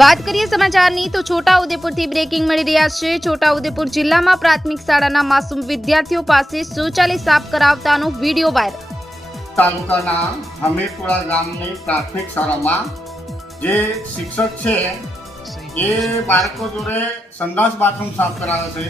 વાત કરીએ સમાચારની તો છોટા ઉદેપુરથી બ્રેકિંગ મળી રહ્યા છે. છોટા ઉદેપુર જિલ્લામાં પ્રાથમિક શાળાના માસૂમ વિદ્યાર્થીઓ પાસે શૌચાલય સાફ કરાવતાનો વીડિયો વાયરલ. તાલુકાના હમીરપુરા ગામની પ્રાથમિક શાળામાં જે શિક્ષક છે એ બાળકો જોડે સંદાસ બાથરૂમ સાફ કરાવે છે.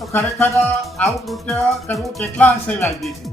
તો ખરેખર આવું કૃત્ય કરવું કેટલા અંશે વાજબી છે?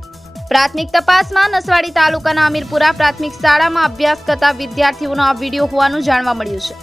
પ્રાથમિક તપાસમાં નસવાડી તાલુકાના અમીરપુરા પ્રાથમિક શાળામાં અભ્યાસ કરતા વિદ્યાર્થીઓનો આ વીડિયો હોવાનું જાણવા મળ્યું છે.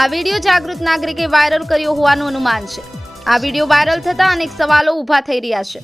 આ વીડિયો જાગૃત નાગરિકે વાયરલ કર્યો હોવાનું અનુમાન છે. આ વીડિયો વાયરલ થતા અનેક સવાલો ઊભા થઈ રહ્યા છે.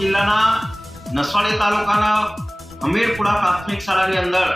જિલ્લાના નસવાડી તાલુકાના હમીરપુરા પ્રાથમિક શાળાની અંદર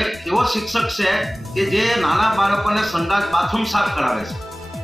એક એવો શિક્ષક છે કે જે નાના બાળકોને સંડાસ બાથરૂમ સાફ કરાવે છે.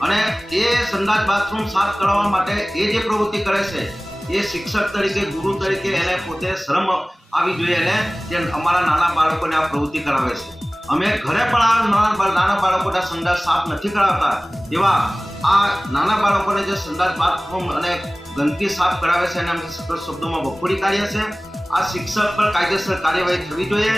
અને એ સંડાસ બાથરૂમ સાફ કરાવવા માટે એ જે પ્રવૃત્તિ કરે છે, એ શિક્ષક તરીકે, ગુરુ તરીકે એને પોતે શરમ આવી જોઈએ એને જે અમારા નાના બાળકોને આ પ્રવૃત્તિ કરાવે છે. અમે ઘરે પણ આ નાના બાળકોના સંડાસ સાફ નથી કરાવતા. એવા આ નાના બાળકોને જે સંદાસ બાથરૂમ અને ગંદકી સાફ કરાવે છે એને અમે સખત શબ્દોમાં વખોડી કાઢીએ છે આ શિક્ષક પર કાયદેસર કાર્યવાહી થવી જોઈએ.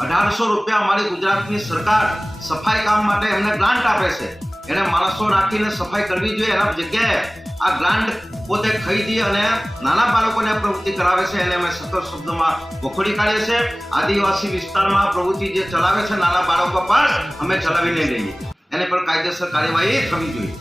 અઢારસો રૂપિયા અમારી ગુજરાતની સરકાર સફાઈ કામ માટે એમને ગ્રાન્ટ આપે છે. એને માણસો રાખીને સફાઈ કરવી જોઈએ. એના જગ્યાએ આ ગ્રાન્ટ પોતે ખરીદી અને નાના બાળકોને પ્રવૃત્તિ કરાવે છે એને અમે સતત શબ્દોમાં વખોડી કાઢીએ છીએ. આદિવાસી વિસ્તારમાં પ્રવૃત્તિ જે ચલાવે છે નાના બાળકો પર અમે ચલાવીને લઈએ એને પર કાયદેસર કાર્યવાહી થવી જોઈએ.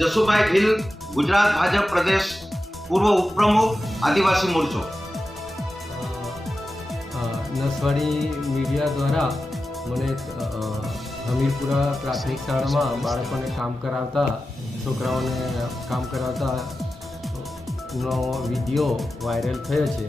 જસુભાઈ ભીલ ગુજરાત ભાજપ પ્રદેશ પૂર્વ ઉપપ્રમુખ આદિવાસી મોરચો. નસવાડી મીડિયા દ્વારા મને હમીરપુરા પ્રાથમિક શાળામાં બાળકોને કામ કરાવતા, છોકરાઓને કામ કરાવતા નો વીડિયો વાયરલ થયો છે.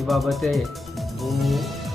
એ બાબતે હું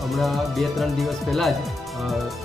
હમણાં બે ત્રણ દિવસ પહેલાં જ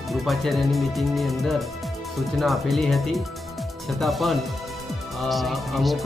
ગૃપાચાર્યની મિટિંગની અંદર સૂચના આપેલી હતી. છતાં પણ અમુક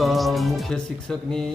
મુખ્ય શિક્ષકની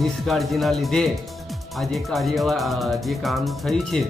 નિષ્કાળજીના લીધે આ જે કાર્ય જે કામ થયું છે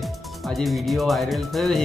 આ જે વીડિયો વાયરલ થયો છે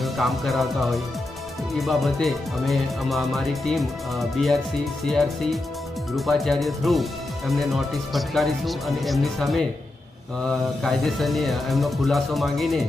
એ કામ કરાવતા હોય એ બાબતે અમે અમા- અમારી ટીમ બીઆરસી સીઆરસી ગૃપાચાર્ય થ્રુ એમને નોટિસ ફટકારીશું અને એમની સામે કાયદેસરની એમનો ખુલાસો માંગીને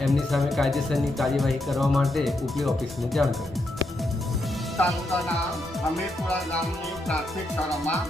એમની સામે કાયદેસરની કાર્યવાહી કરવા માટે ઉપલી ઓફિસને જાણ કરી. તાલુકાના હમીરપુરા ગામની પ્રાથમિક શાળામાં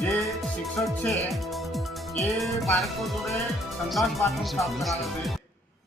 જે શિક્ષક છે એ બાળકો જોડે સંડાસ બાથરૂમ સાફ કરાવે છે.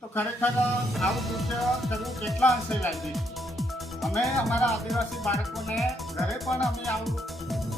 તો ખરેખર આવું કૃત્ય કરવું કેટલા અંશે વાજબી છે અમે અમારા આદિવાસી બાળકોને ઘરે પણ અમે આવું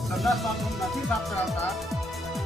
સંદાસ બાથરૂમ નથી સાફ કરાવતા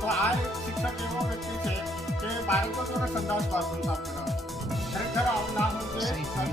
તો આ એક શિક્ષક એવો વ્યક્તિ છે કે બાળકો જોડે સંદાસ બાથરૂમ સાફ કરાવે ખરેખર આવું ના હોવું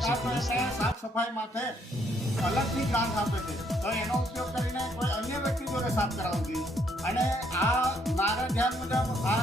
સરકાર સાફ સફાઈ માટે અલગથી ગ્રાન્ટ આપે છે. તો એનો ઉપયોગ કરીને કોઈ અન્ય વ્યક્તિ જોડે સાફ કરાવવું. અને આ મારા ધ્યાન મુજબ આ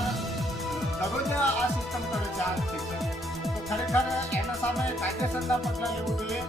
દરરોજ આ સિસ્ટમ કરે છે આ શિક્ષક ખરેખર એના સામે કાયદેસરના પગલાં લેવું જોઈએ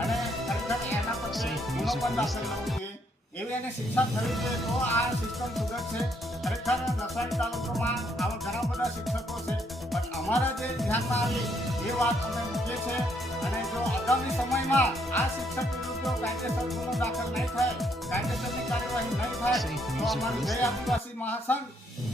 અને ખરેખર એના પછી ગુનો પણ દાખલ કરવો જોઈએ. એવી એને શિક્ષા થવી જોઈએ તો આ સિસ્ટમ સુધરશે. ખરેખર નવસારી તાલુકામાં આવા ઘણા બધા શિક્ષકો છે. પણ અમારા જે ધ્યાનમાં આવી એ વાત અમે મૂકીએ છીએ. અને જો આગામી સમયમાં આ શિક્ષક વિરુદ્ધ કાયદેસર ગુનો દાખલ નહીં થાય કાયદેસરની કાર્યવાહી નહીં થાય તો અમારું જય આદિવાસી મહાસંઘ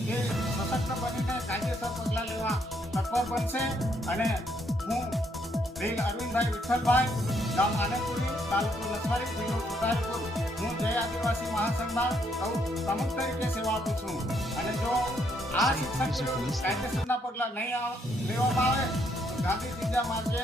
એ સશક્ત બનીને કાયદેસર પગલાં લેવા આપવા પડશે અને હું દિલ અરવિંદભાઈ વિઠ્ઠલભાઈ, ગામ આનંદપુરી, તાલુકો નસવાડી, જિલ્લો કોટાજપુર હું જય આદિવાસી મહાસંઘમાં સૌ પ્રમુખ તરીકે સેવા આપું છું. અને જો આ શિક્ષક કાયદેસરના પગલાં નહીં આવ, લેવામાં આવે, તો ગાંધી જિલ્લા માર્ગે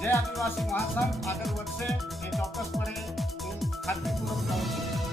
જય આદિવાસી મહાસંઘ આગળ વધશે. એ ચોક્કસપણે હું ખાતરીપૂર્વક કહું છું.